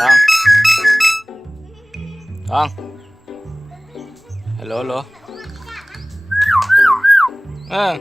ลองลองฮัลโหลฮัลโหลเออ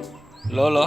ฮัลโหลฮัลโหล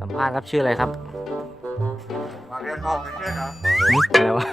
สัมภาษณ์ครับชื่ออะไรครับมาเรียนออกเรียนเหรอหึอะไรวะ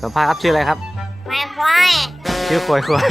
สัมภาษณ์ครับชื่ออะไรครับ ไม่ปล่อยชื่อควยควย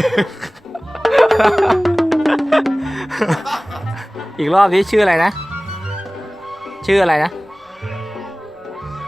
อีกรอบนี้ชื่ออะไรนะ ชื่ออะไรนะ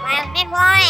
ไม่ไม่ปล่อย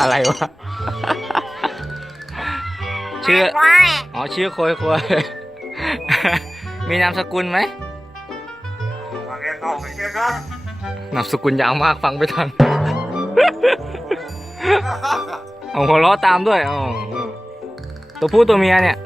อะไรวะ ชื่อไม่ปล่อยอ๋อ ชื่อโคยโคยมีนามสกุลไหม มาเรียนออกเรียนนะนามสกุลยาวมากฟังไม่ทัน เอาหัวล้อตามด้วยอ๋อตัวผู้ตัวเมียเนี่ย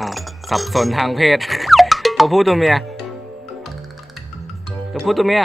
อ้าวสับสนทางเพศ ตัวผู้ตัวเมีย ตัวผู้ตัวเมีย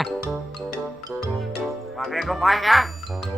มาเรียนก็ไปนะ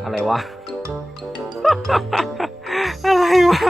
อะไรวะ อะไรวะ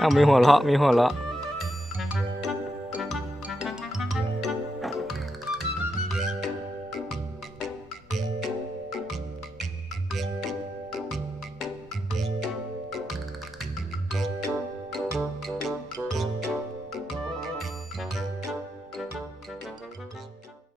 อ้าวมีหัวเราะมีหัวเราะ